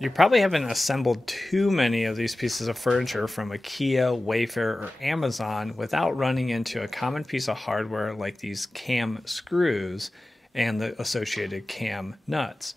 You probably haven't assembled too many of these pieces of furniture from IKEA, Wayfair, or Amazon without running into a common piece of hardware like these cam screws and the associated cam nuts.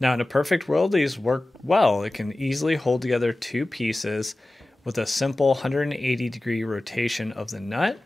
Now, in a perfect world, these work well. It can easily hold together two pieces with a simple 180 degree rotation of the nut,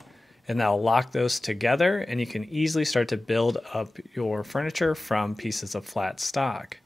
and that'll lock those together, and you can easily start to build up your furniture from pieces of flat stock.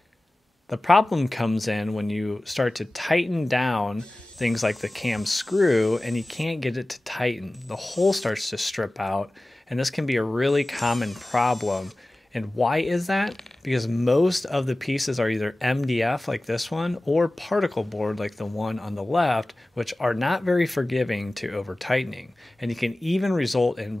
The problem comes in when you start to tighten down things like the cam screw and you can't get it to tighten. The hole starts to strip out, and this can be a really common problem. And why is that? Because most of the pieces are either MDF like this one or particle board like the one on the left, which are not very forgiving to over tightening. And it can even result in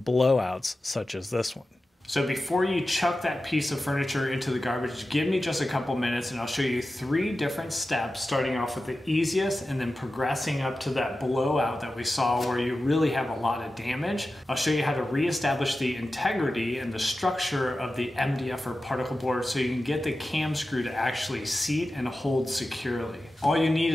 blowouts such as this one. So before you chuck that piece of furniture into the garbage, give me just a couple minutes and I'll show you three different steps, starting off with the easiest and then progressing up to that blowout that we saw where you really have a lot of damage. I'll show you how to reestablish the integrity and the structure of the MDF or particle board so you can get the cam screw to actually seat and hold securely. All you need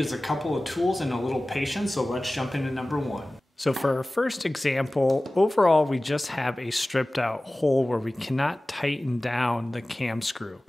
is a couple of tools and a little patience, so let's jump into number one. So for our first example, overall we just have a stripped out hole where we cannot tighten down the cam screw.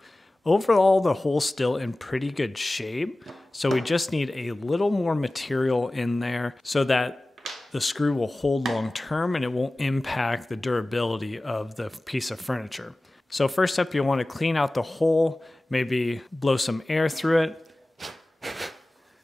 Overall, the hole's still in pretty good shape, so we just need a little more material in there so that the screw will hold long term and it won't impact the durability of the piece of furniture. So first up, you'll want to clean out the hole, maybe blow some air through it,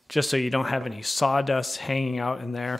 just so you don't have any sawdust hanging out in there.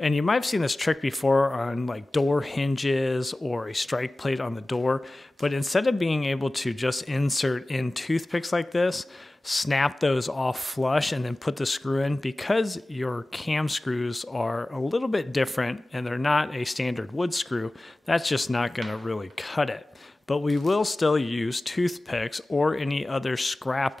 And you might have seen this trick before on like door hinges or a strike plate on the door. But instead of being able to just insert in toothpicks like this, snap those off flush and then put the screw in because your cam screws are a little bit different and they're not a standard wood screw, that's just not going to really cut it. But we will still use toothpicks or any other scrap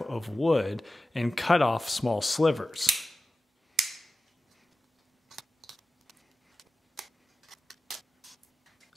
of wood and cut off small slivers.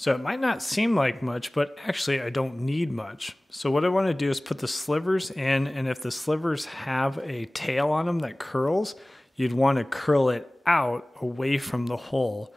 So it might not seem like much, but actually I don't need much. So what I want to do is put the slivers in, and if the slivers have a tail on them that curls, you'd want to curl it out away from the hole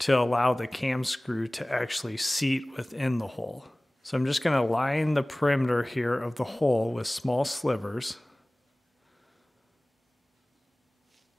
to allow the cam screw to actually seat within the hole. So I'm just going to line the perimeter here of the hole with small slivers.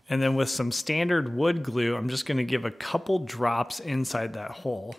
And then with some standard wood glue, I'm just going to give a couple drops inside that hole.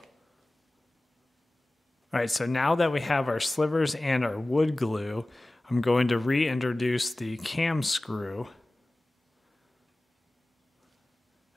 All right, so now that we have our slivers and our wood glue, I'm going to reintroduce the cam screw.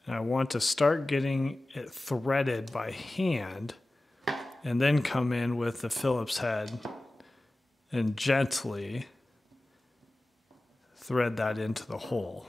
And I want to start getting it threaded by hand and then come in with the Phillips head and gently thread that into the hole.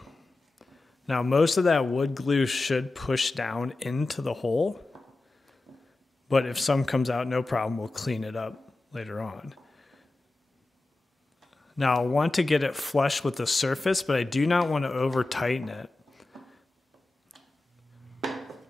Now most of that wood glue should push down into the hole but if some comes out, no problem, we'll clean it up later on. Now I want to get it flush with the surface, but I do not want to over tighten it.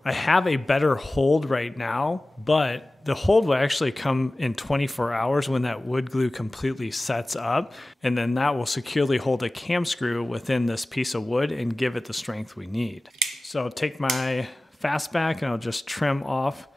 I have a better hold right now, but the hold will actually come in 24 hours when that wood glue completely sets up. And then that will securely hold a cam screw within this piece of wood and give it the strength we need. So I'll take my fastback and I'll just trim off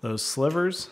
those slivers.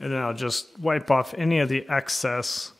And then I'll just wipe off any of the excess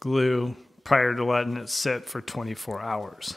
glue prior to letting it sit for 24 hours.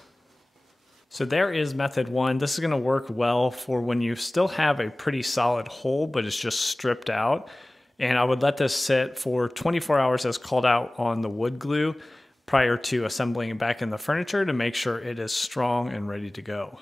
So there is method one. This is gonna work well for when you still have a pretty solid hole, but it's just stripped out. And I would let this sit for 24 hours as called out on the wood glue prior to assembling it back in the furniture to make sure it is strong and ready to go.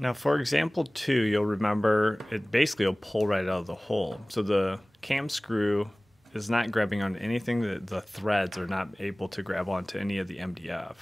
Now, for example two, you'll remember it basically will pull right out of the hole. So the cam screw is not grabbing on anything that the threads are not able to grab onto any of the MDF.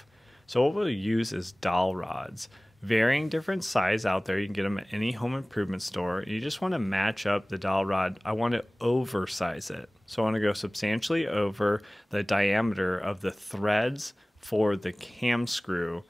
So what we'll use is dowel rods. Varying different size out there, you can get them at any home improvement store. You just want to match up the dowel rod. I want to oversize it. So I want to go substantially over the diameter of the threads for the cam screw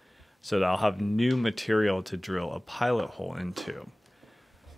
so that I'll have new material to drill a pilot hole into.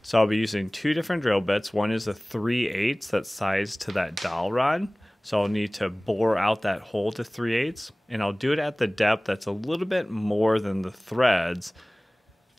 So I'll be using two different drill bits. One is a 3 8 that's sized to that dowel rod. So I'll need to bore out that hole to 3 eighths and I'll do it at the depth that's a little bit more than the threads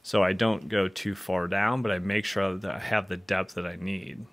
so I don't go too far down, but I make sure that I have the depth that I need. And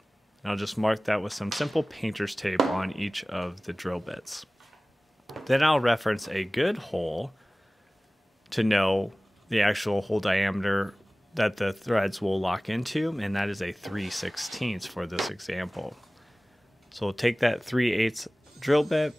I'll just mark that with some simple painter's tape on each of the drill bits. Then I'll reference a good hole to know the actual hole diameter that the threads will lock into, and that is a 3 16 for this example. So we'll take that 3 8 drill bit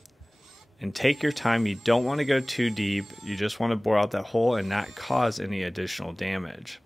and take your time. You don't want to go too deep. You just want to bore out that hole and not cause any additional damage.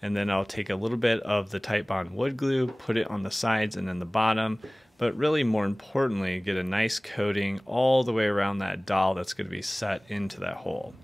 And then I'll take a little bit of the Titebond wood glue, put it on the sides and then the bottom, but really more importantly, get a nice coating all the way around that dowel that's going to be set into that hole.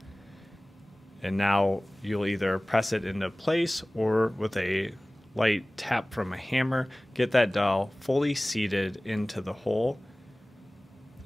And now you'll either press it into place or with a light tap from a hammer, get that dowel fully seated into the hole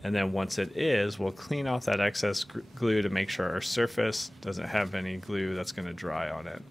and then once it is, we'll clean off that excess glue to make sure our surface doesn't have any glue that's going to dry on it.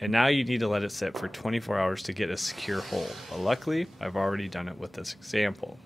And now you need to let it sit for 24 hours to get a secure hold. But luckily, I've already done it with this example.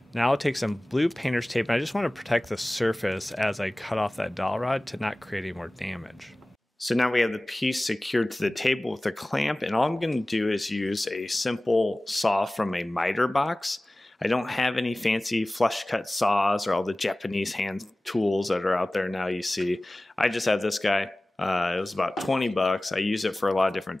Now I'll take some blue painter's tape and I just want to protect the surface as I cut off that dowel rod to not create any more damage. So now we have the piece secured to the table with a clamp and all I'm going to do is use a simple saw from a miter box I don't have any fancy flush cut saws or all the Japanese hand tools that are out there now you see. I just have this guy. Uh, it was about 20 bucks. I use it for a lot of different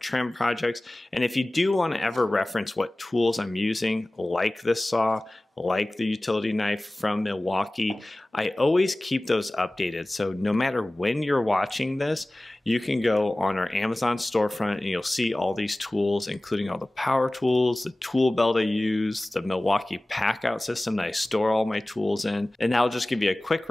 trim projects. And if you do want to ever reference what tools I'm using, like this saw, like the utility knife from Milwaukee. I always keep those updated. So no matter when you're watching this, you can go on our Amazon storefront and you'll see all these tools, including all the power tools, the tool belt I use, the Milwaukee packout system that I store all my tools in. And that'll just give you a quick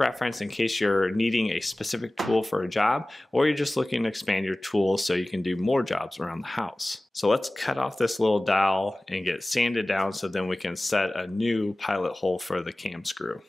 reference in case you're needing a specific tool for a job or you're just looking to expand your tools so you can do more jobs around the house. So let's cut off this little dowel and get sanded down so then we can set a new pilot hole for the cam screw.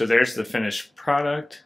So there's the finished product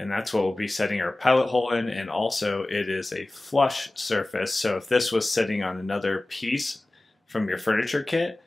and that's what we'll be setting our pilot hole in and also it is a flush surface so if this was sitting on another piece from your furniture kit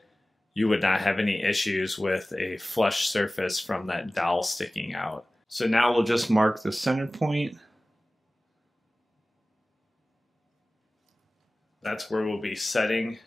you would not have any issues with a flush surface from that dowel sticking out. So now we'll just mark the center point. That's where we'll be setting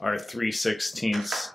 our 3 16ths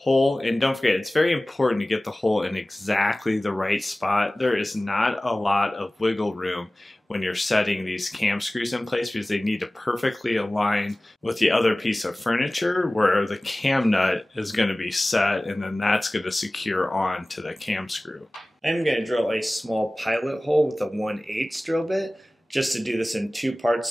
hole. And don't forget, it's very important to get the hole in exactly the right spot. There is not a lot of wiggle room when you're setting these cam screws in place because they need to perfectly align with the other piece of furniture where the cam nut is going to be set and then that's going to secure on to the cam screw. I'm going to drill a small pilot hole with a 1 8 drill bit just to do this in two parts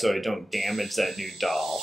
so I don't damage that new dowel.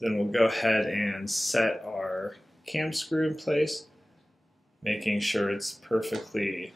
Then we'll go ahead and set our cam screw in place, making sure it's perfectly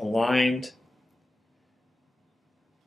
aligned.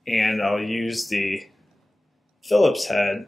And I'll use the Phillips head,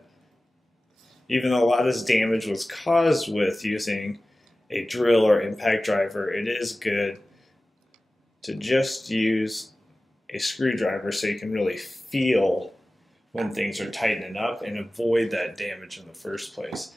even though a lot of this damage was caused with using a drill or impact driver, it is good to just use a screwdriver so you can really feel when things are tightening up and avoid that damage in the first place.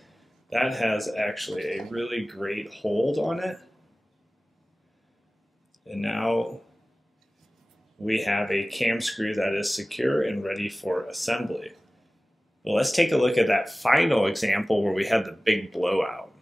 That has actually a really great hold on it. And now we have a cam screw that is secure and ready for assembly. Well, let's take a look at that final example where we had the big blowout.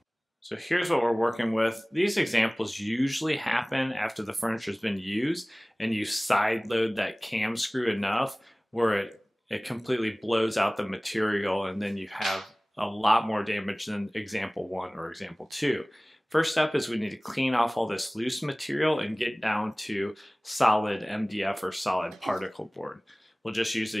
So here's what we're working with. These examples usually happen after the furniture's been used and you side load that cam screw enough where it it completely blows out the material and then you have a lot more damage than example one or example two. First step is we need to clean off all this loose material and get down to solid MDF or solid particle board. We'll just use a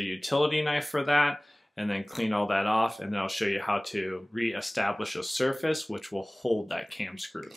utility knife for that and then clean all that off and then I'll show you how to re-establish a surface which will hold that cam screw.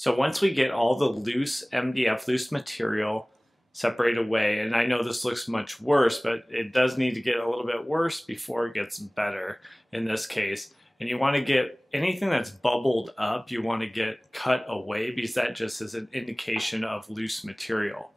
So once we get all the loose MDF, loose material separated away, and I know this looks much worse, but it does need to get a little bit worse before it gets better in this case. And you want to get anything that's bubbled up, you want to get cut away because that just is an indication of loose material.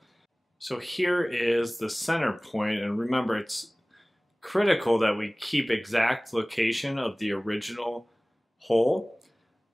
So here is the center point, and remember it's critical that we keep exact location of the original hole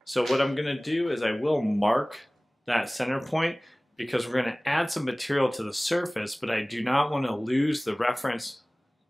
so what I'm going to do is I will mark that center point because we're going to add some material to the surface, but I do not want to lose the reference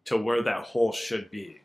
to where that hole should be.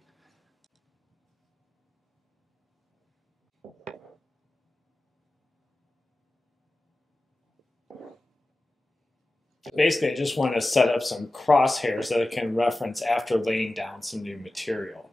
Basically, I just want to set up some crosshairs that I can reference after laying down some new material.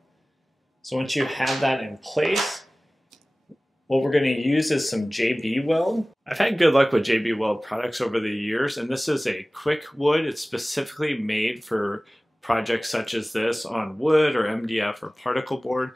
So once you have that in place, what we're going to use is some JB Weld. I've had good luck with JB Weld products over the years, and this is a quick wood. It's specifically made for projects such as this on wood or MDF or particle board.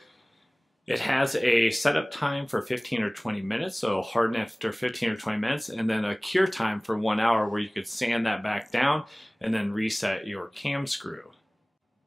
It has a setup time for 15 or 20 minutes, so harden after 15 or 20 minutes, and then a cure time for one hour where you could sand that back down and then reset your cam screw.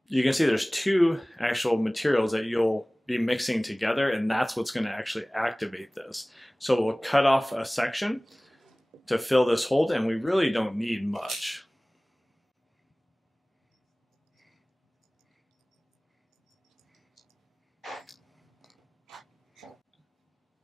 You can see there's two actual materials that you'll be mixing together and that's what's going to actually activate this. So we'll cut off a section to fill this hole and we really don't need much.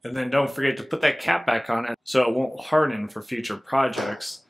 And then don't forget to put that cap back on it so it won't harden for future projects.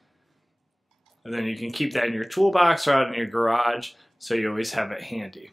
And then you can keep that in your toolbox or out in your garage so you always have it handy.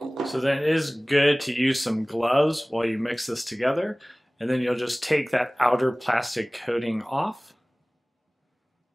So then it is good to use some gloves while you mix this together. And then you'll just take that outer plastic coating off,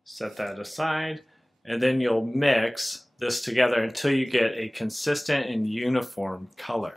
set that aside, and then you'll mix this together until you get a consistent and uniform color.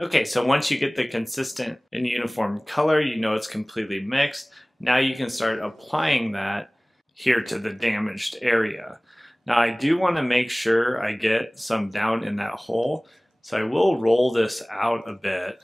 Okay, so once you get the consistent and uniform color, you know it's completely mixed. Now you can start applying that here to the damaged area. Now I do want to make sure I get some down in that hole, so I will roll this out a bit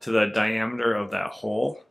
to the diameter of that hole.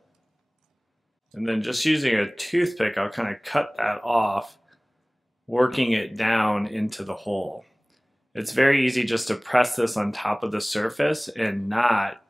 And then just using a toothpick, I'll kind of cut that off, working it down into the hole. It's very easy just to press this on top of the surface and not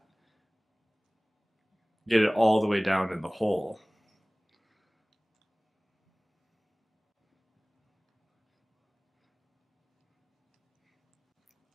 get it all the way down in the hole.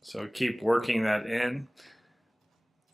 So keep working that in.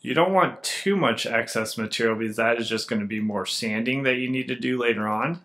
You don't want too much excess material because that is just going to be more sanding that you need to do later on.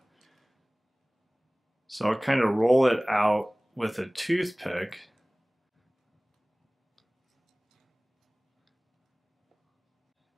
So I'll kind of roll it out with a toothpick.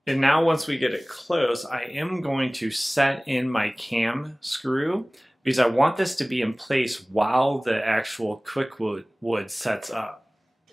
And now once we get it close, I am going to set in my cam screw because I want this to be in place while the actual Kwikwood, wood sets up.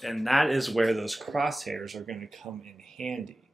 And that is where those crosshairs are going to come in handy.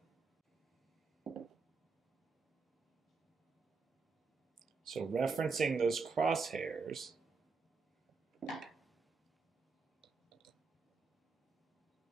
So referencing those crosshairs,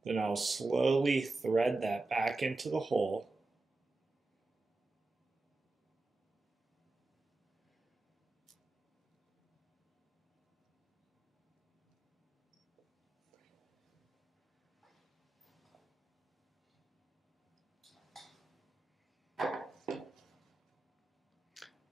then I'll slowly thread that back into the hole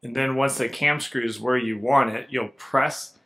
And then once the cam screw is where you want it, you'll press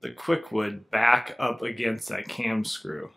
the Kwikwood back up against that cam screw.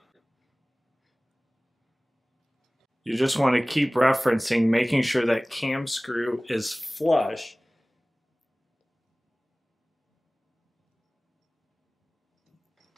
You just want to keep referencing, making sure that cam screw is flush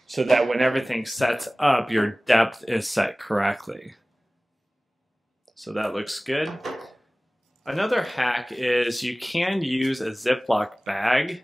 so that when everything sets up, your depth is set correctly. So that looks good. Another hack is you can use a Ziploc bag.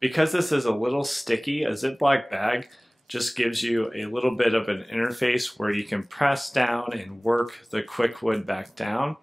Because this is a little sticky, a Ziploc bag just gives you a little bit of an interface where you can press down and work the Kwikwood back down,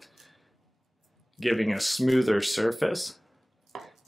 giving a smoother surface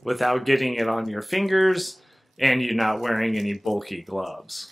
without getting it on your fingers and you're not wearing any bulky gloves.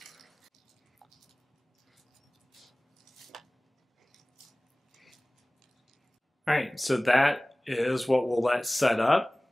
All right, so that is what we'll let set up.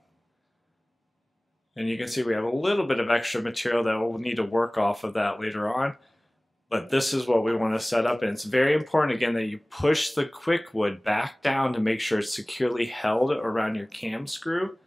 And you can see we have a little bit of extra material that we'll need to work off of that later on. But this is what we want to set up. And it's very important, again, that you push the Kwikwood back down to make sure it's securely held around your cam screw.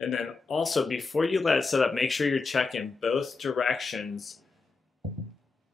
And then also, before you let it set up, make sure you're checking both directions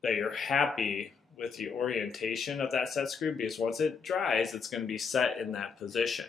that you're happy with the orientation of that set screw because once it dries, it's going to be set in that position.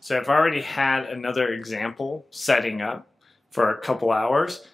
So I've already had another example setting up for a couple hours.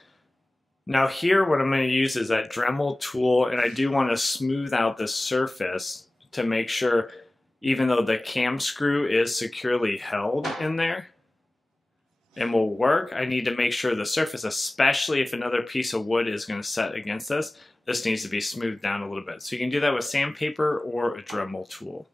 Now here what I'm going to use is that Dremel tool and I do want to smooth out the surface to make sure even though the cam screw is securely held in there and will work, I need to make sure the surface, especially if another piece of wood is going to set against this, this needs to be smoothed down a little bit. So you can do that with sandpaper or a Dremel tool.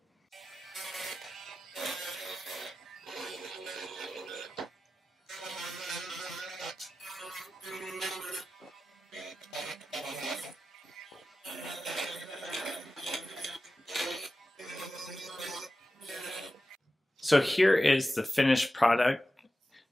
So here is the finished product.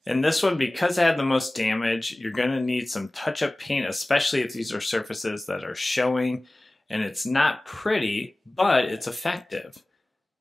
And this one, because I had the most damage, you're gonna need some touch-up paint, especially if these are surfaces that are showing and it's not pretty, but it's effective.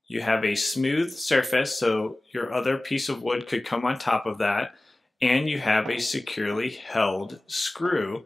You have a smooth surface, so your other piece of wood could come on top of that, and you have a securely held screw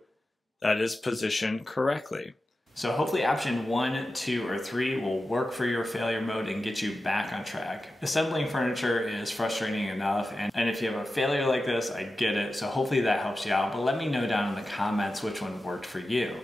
that is positioned correctly. So hopefully option one, two, or three will work for your failure mode and get you back on track. Assembling furniture is frustrating enough, and, and if you have a failure like this, I get it. So hopefully that helps you out, but let me know down in the comments which one worked for you.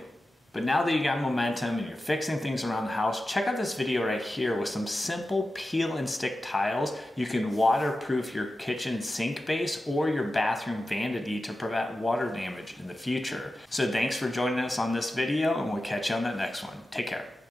But now that you got momentum and you're fixing things around the house, check out this video right here with some simple peel and stick tiles. You can waterproof your kitchen sink base or your bathroom vanity to prevent water damage in the future. So thanks for joining us on this video and we'll catch you on that next one. Take care.